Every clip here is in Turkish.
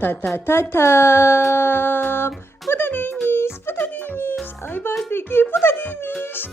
Ta ta ta tam. Bu da neymiş? Bu da neymiş? Ay Barseki bu da neymiş?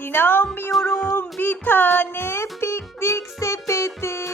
İnanmıyorum. Bir tane piknik sepeti.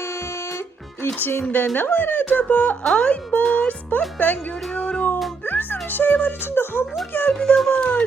İçinde ne var acaba? Ay Bars bak ben görüyorum. Bir sürü şey var içinde. Hamburger bile var.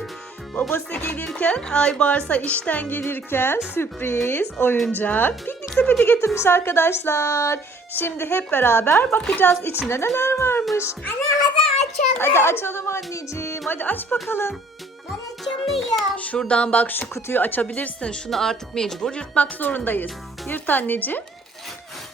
Babası gelirken Aybars'a işten gelirken sürpriz oyuncak piknik sepeti getirmiş arkadaşlar. Şimdi hep beraber bakacağız içinde neler varmış. Anne hadi açalım. Hadi açalım anneciğim. Hadi aç bakalım. Ben açamıyorum. Şuradan bak şu kutuyu açabilirsin. Şunu artık mecbur yırtmak zorundayız. Yırt anneciğim.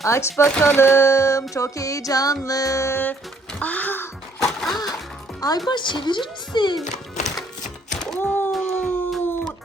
Aç bakalım. Çok heyecanlı. Aa, aa, Aybars çevirir misin? Oo,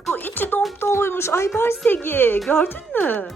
bu içi dop doluymuş Aybars Ege. Gördün mü?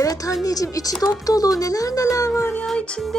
Evet anneciğim içi dop dolu. Neler neler var ya içinde.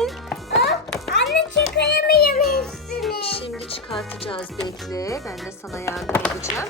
anne çıkaramıyorum hepsini. Şimdi çıkartacağız bekle. Ben de sana yardım edeceğim.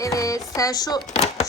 Evet sen şu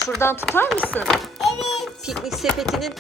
şuradan tutar mısın? Evet. Piknik sepetinin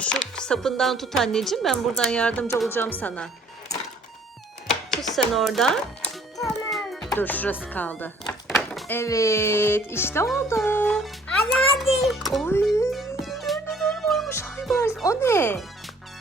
şu sapından tut anneciğim. Ben buradan yardımcı olacağım sana. Tut sen oradan. Tamam. Dur şurası kaldı. Evet işte oldu. Anne hadi. Oy O ne?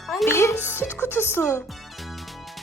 Anne. Bir süt kutusu.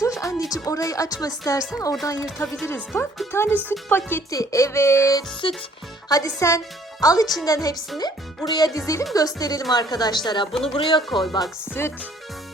Dur anneciğim orayı açma istersen oradan yırtabiliriz. Bak bir tane süt paketi. Evet süt. Hadi sen al içinden hepsini. Buraya dizelim gösterelim arkadaşlara. Bunu buraya koy bak süt.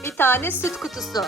Bir tane süt kutusu.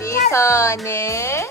Bir tane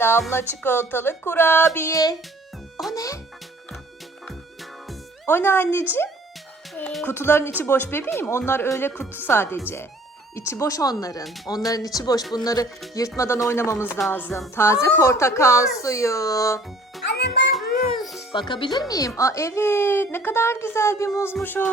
damla çikolatalı kurabiye. O ne? O ne anneciğim? Kutuların içi boş bebeğim. Onlar öyle kutu sadece. İçi boş onların. Onların içi boş. Bunları yırtmadan oynamamız lazım. Taze portakal suyu. Anne bak muz. Bakabilir miyim? Aa evet. Ne kadar güzel bir muzmuş o.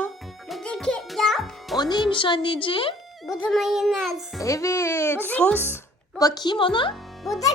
Da ketçap. O neymiş anneciğim? Bu da mayonez. Evet. Bu da- Sos. Bakayım ona. Bu da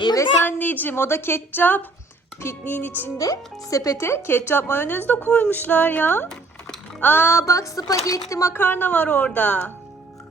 Evet anneciğim. O da ketçap. Pikniğin içinde sepete ketçap mayonez de koymuşlar ya. Aa bak spagetti makarna var orada.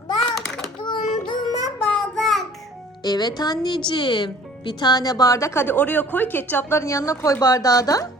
bak dondurma bardak. Evet anneciğim. Bir tane bardak hadi oraya koy. Ketçapların yanına koy bardağı da.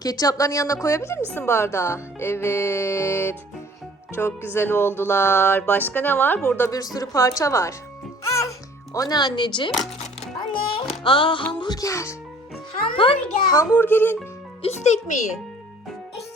Ketçapların yanına koyabilir misin bardağı? Evet. Çok güzel oldular. Başka ne var? Burada bir sürü parça var. O ne anneciğim? O ne? Aa hamburger. Hamburger. Hamburgerin üst ekmeği.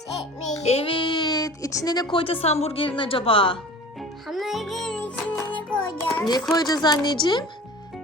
Ekmeği. Evet. İçine ne koyacağız hamburgerin acaba? Hamburgerin içine ne koyacağız? Ne koyacağız anneciğim?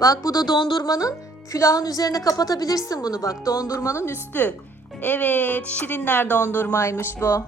Bak bu da dondurmanın külahın üzerine kapatabilirsin bunu bak. Dondurmanın üstü. Evet şirinler dondurmaymış bu.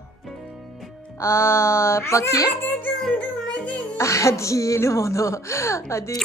Aa, bakayım. Hadi dondurma onu. Hadi.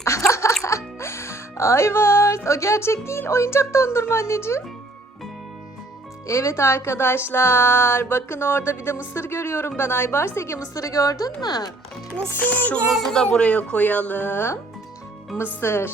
Ay var. O gerçek değil. Oyuncak dondurma anneciğim. Evet arkadaşlar. Bakın orada bir de mısır görüyorum ben. Aybars Ege mısırı gördün mü? Nasıl Şu muzu da buraya koyalım. Mısır.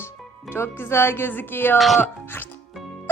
Çok güzel gözüküyor.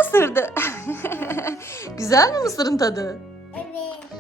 Isırdı. güzel mi mısırın tadı? Evet.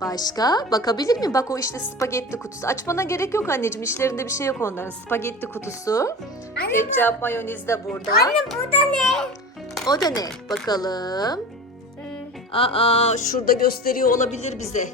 Başka? Bakabilir miyim? Bak o işte spagetti kutusu. Açmana gerek yok anneciğim. İşlerinde bir şey yok onların. Spagetti kutusu. Anne, Ketçap, mayonez de burada. anne bu da ne? O da ne? Bakalım. Aa, şurada gösteriyor olabilir bize.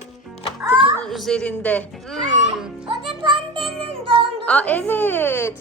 Kutunun üzerinde. Hmm. O da pandanın dondurma. Aa evet.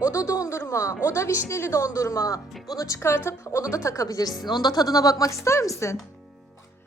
O da dondurma. O da vişneli dondurma. Bunu çıkartıp onu da takabilirsin. Onda tadına bakmak ister misin?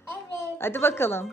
Evet. Hadi bakalım.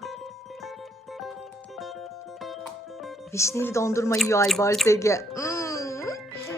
Vişneli dondurma yiyor Aybars Ege. Hmm,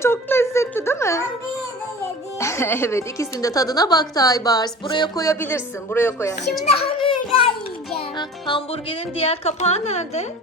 çok lezzetli değil mi? Ben. evet ikisinin de tadına baktı Aybars. Buraya koyabilirsin. Buraya koy anneciğim. Şimdi hamburger yiyeceğim. Ha, hamburgerin diğer kapağı nerede?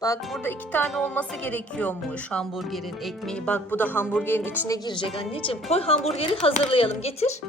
Bak burada iki tane olması gerekiyormuş hamburgerin ekmeği. Bak bu da hamburgerin içine girecek anneciğim. Koy hamburgeri hazırlayalım getir.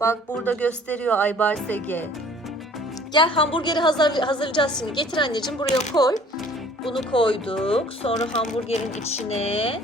Bak burada gösteriyor Aybars Ege. Gel hamburgeri hazır, hazırlayacağız şimdi. Getir anneciğim buraya koy. Bunu koyduk. Sonra hamburgerin içine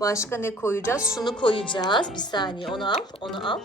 başka ne koyacağız? Şunu koyacağız. Bir saniye onu al. Onu al.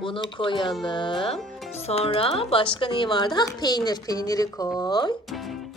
Bunu koyalım. Sonra başka neyi vardı? Hah peynir. Peyniri koy.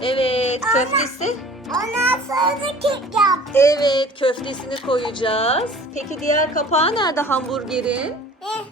Evet köftesi. Ondan sonra da kek yap. Evet köftesini koyacağız. Peki diğer kapağı nerede hamburgerin? Eh,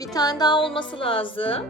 Bir tane daha olması lazım.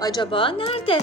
Acaba nerede?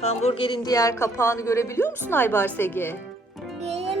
Hamburgerin diğer kapağını görebiliyor musun Aybars Ege? Bilemiyorum.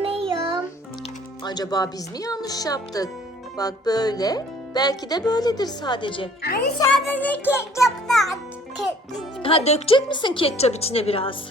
Acaba biz mi yanlış yaptık? Bak böyle. Belki de böyledir sadece. Anne sadece kek yap da kek. Ha dökecek misin ketçap içine biraz?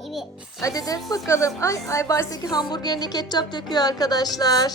Evet. Hadi dök bakalım. Ay Aybars Ege hamburgerine ketçap döküyor arkadaşlar.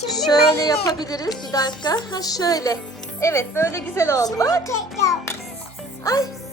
Şimdi Şöyle ben yapabiliriz. Bir dakika. Ha şöyle. Evet böyle güzel oldu. Bak. Kek yap. Ay.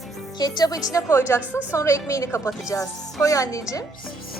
Ketçabı içine koyacaksın. Sonra ekmeğini kapatacağız. Koy anneciğim.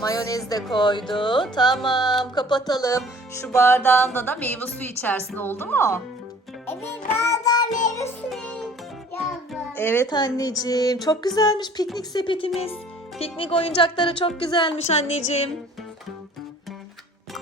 Mayonez de koydu. Tamam kapatalım. Şu bardağında da meyve suyu içersin oldu mu? Evet bazen meyve suyu yazdım. Evet anneciğim. Çok güzelmiş piknik sepetimiz. Piknik oyuncakları çok güzelmiş anneciğim.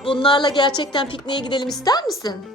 Bunlarla gerçekten pikniğe gidelim ister misin?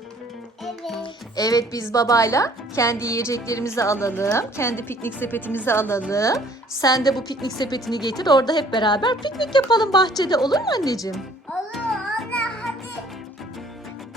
Evet. Biz babayla kendi yiyeceklerimizi alalım. Kendi piknik sepetimizi alalım. Sen de bu piknik sepetini getir. Orada hep beraber piknik yapalım bahçede. Olur mu anneciğim? Olur anne hadi.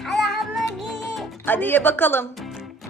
Hadi hamburgeri. Hadi ye bakalım.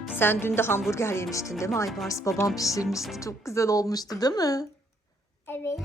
Sen dün de hamburger yemiştin değil mi Aybars? Babam pişirmişti. Çok güzel olmuştu değil mi? Evet.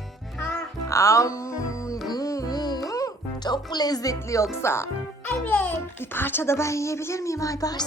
Ah. Am, mm, mm, çok lezzetli yoksa? Evet. Bir parça da ben yiyebilir miyim Aybars?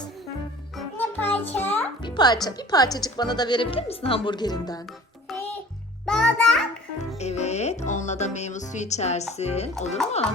Parça? Bir parça, bir parçacık bana da verebilir misin hamburgerinden? Bir bardak. Evet, onunla da meyve suyu içersin. Olur mu?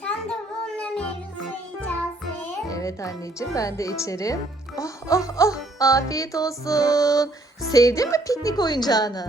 Sen de bununla meyve suyu içersin. Evet anneciğim, ben de içerim. Oh oh oh, afiyet olsun. Sevdin mi piknik oyuncağını?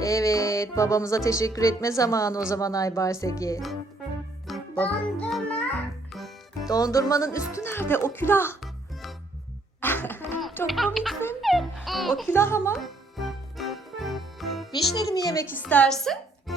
Evet. Evet, babamıza teşekkür etme zamanı o zaman Aybars Ege. Baba, Dondurma. Dondurmanın üstü nerede? O külah. Çok komiksin. O külah ama. Vişneli mi yemek istersin?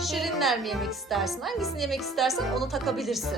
Şirinler mi yemek istersin? Hangisini yemek istersen onu takabilirsin.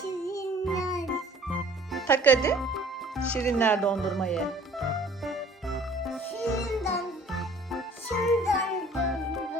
Şirinler. Tak hadi. Şirinler dondurmayı. Şirinden dondurma.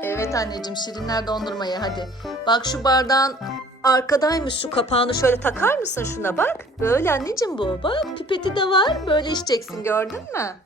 Evet anneciğim şirinler dondurmayı hadi. Bak şu bardağın arkadaymış şu kapağını şöyle takar mısın şuna bak. Böyle anneciğim bu. Bak pipeti de var. Böyle içeceksin gördün mü?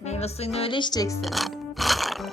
Meyve suyunu öyle içeceksin.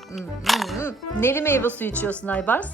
Hmm, hmm, hmm. Neli meyve suyu içiyorsun Aybars?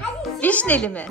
Hadi, şimdi- Vişneli mi?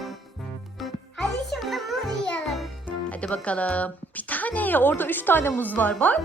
hadi şimdi muz yiyelim. Hadi bakalım. Bir tane ye. Orada üç tane muz var bak.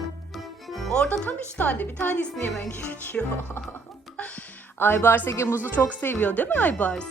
Orada tam üç tane. Bir tanesini yemen gerekiyor. Aybars Ege muzu çok seviyor değil mi Aybars?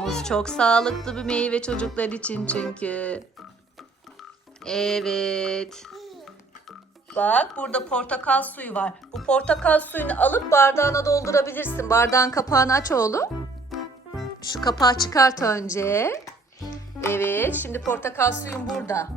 Muz çok sağlıklı bir meyve çocuklar için çünkü. Evet. Bak burada portakal suyu var. Bu portakal suyunu alıp bardağına doldurabilirsin. Bardağın kapağını aç oğlum. Şu kapağı çıkart önce. Evet, şimdi portakal suyun burada.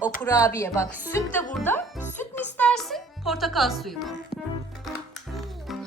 O kurabiye bak. Süt de burada. Süt mü istersin? Portakal suyu mu?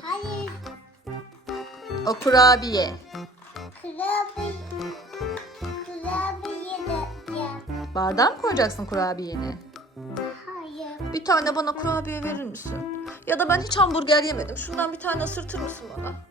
Hadi O kurabiye. Kurabiye. Kurabiye de ye. Bardağa mı koyacaksın kurabiyeni? Hayır. Bir tane bana kurabiye verir misin? Ya da ben hiç hamburger yemedim. Şundan bir tane ısırtır mısın bana?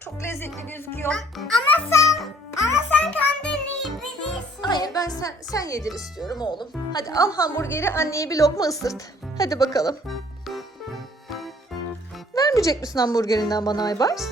Çok lezzetli gözüküyor. Ama sen, ama sen kendin yiyebilirsin. Hayır ben sen sen yedir istiyorum oğlum. Hadi al hamburgeri anneye bir lokma ısırt. Hadi bakalım. Vermeyecek misin hamburgerinden bana Aybars?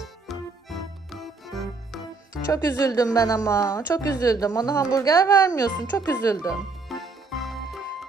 Çok üzüldüm ben ama. Çok üzüldüm. Bana hamburger vermiyorsun. Çok üzüldüm.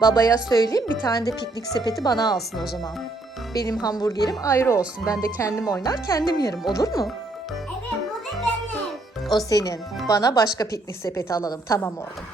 Babaya söyleyeyim bir tane de piknik sepeti bana alsın o zaman. Benim hamburgerim ayrı olsun. Ben de kendim oynar kendim yerim. Olur mu? Evet bu da benim. O senin. Bana başka piknik sepeti alalım. Tamam oğlum.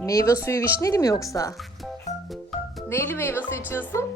Meyve suyu vişneli mi yoksa? Neyli meyve suyu içiyorsun?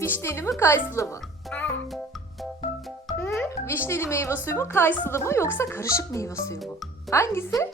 Vişneli mi kayısılı mı? Vişneli meyve suyu mu kayısılı mı yoksa karışık meyve suyu mu? Hangisi?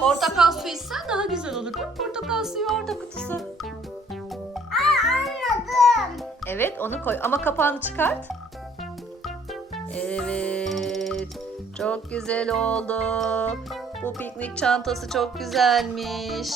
Portakal suyu içsen daha güzel olur. Bak portakal suyu orada kutusu. Aa anladım. Evet onu koy ama kapağını çıkart. Evet. Çok güzel oldu. Bu piknik çantası çok güzelmiş.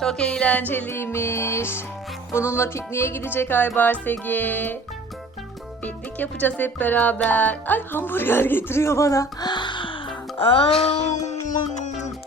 Çok eğlenceliymiş. Bununla pikniğe gidecek Aybars Ege. Piknik yapacağız hep beraber. Ay hamburger getiriyor bana.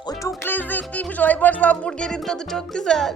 O çok lezzetliymiş. Aybars hamburgerin tadı çok güzel.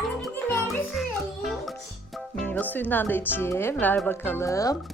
Anne bir de meyve suyu iç. Meyve suyundan da içeyim. Ver bakalım.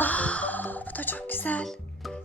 Ah, bu da çok güzel.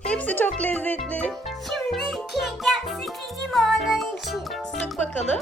Hepsi çok lezzetli. Şimdi kek sıkıcım onun için. Sık bakalım.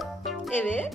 Evet.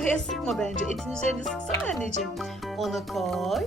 Oraya sıkma bence. Etin üzerine sıksana anneciğim. Onu koy.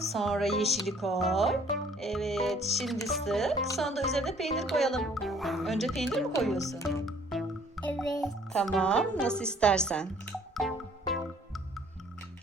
Sonra yeşili koy. Evet. Şimdi sık. Sonra da üzerine peynir koyalım. Önce peynir mi koyuyorsun? Evet. Tamam. Nasıl istersen.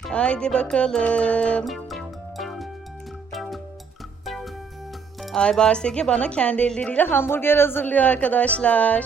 Haydi bakalım. Aybars Ege bana kendi elleriyle hamburger hazırlıyor arkadaşlar.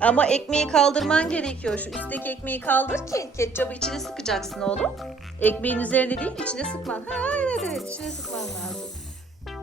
Ama ekmeği kaldırman gerekiyor. Şu üstteki ekmeği kaldır ki ketçabı içine sıkacaksın oğlum. Ekmeğin üzerine değil içine sıkman. Ha, evet evet içine sıkman lazım.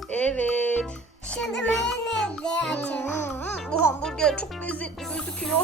Evet. Şimdi mayonezle açalım. Hmm, bu hamburger çok lezzetli gözüküyor.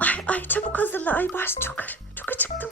Ay ay çabuk hazırla. Ay baş çok çok acıktım.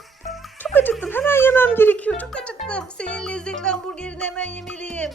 Çok acıktım. Hemen yemem gerekiyor. Çok acıktım. Senin lezzetli hamburgerini hemen yemeliyim.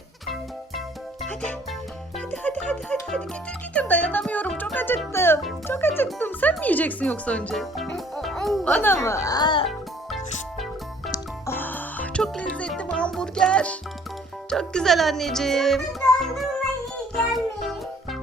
Hadi. Hadi hadi hadi hadi hadi getir getir dayanamıyorum. Çok acıktım. Çok acıktım. Sen mi yiyeceksin yoksa önce? Bana mı? Aa. Ah, çok lezzetli bu hamburger. Çok güzel anneciğim.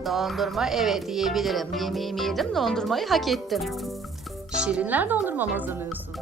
Dondurma evet yiyebilirim. Yemeğimi yedim dondurmayı hak ettim. Şirinler dondurma mı hazırlıyorsun?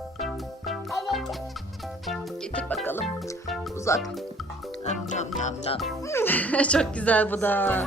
Evet. Getir bakalım. Uzak. Nam nam nam nam. Çok güzel bu da.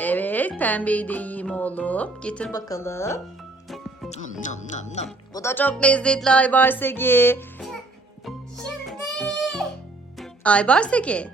Evet pembeyi de yiyeyim oğlum. Getir bakalım. Nam nam nam nam. Bu da çok lezzetli Aybars Ege. Şimdi, Aybars Ege.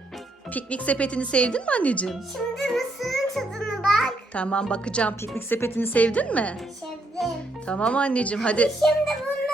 Piknik sepetini sevdin mi anneciğim? şimdi mısırın tadına bak. Tamam bakacağım. Piknik sepetini sevdin mi? Sevdim. Tamam anneciğim hadi. Şimdi bunu,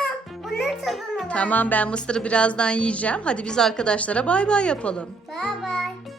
bunun tadına bak. Tamam ben mısırı birazdan yiyeceğim. Hadi biz arkadaşlara bay bay yapalım. Bye bye.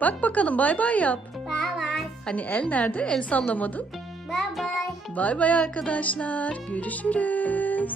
Bak bakalım bay bay yap. Bye bye. Hani el nerede? El sallamadın. Bye bye. Bay bay arkadaşlar. Görüşürüz.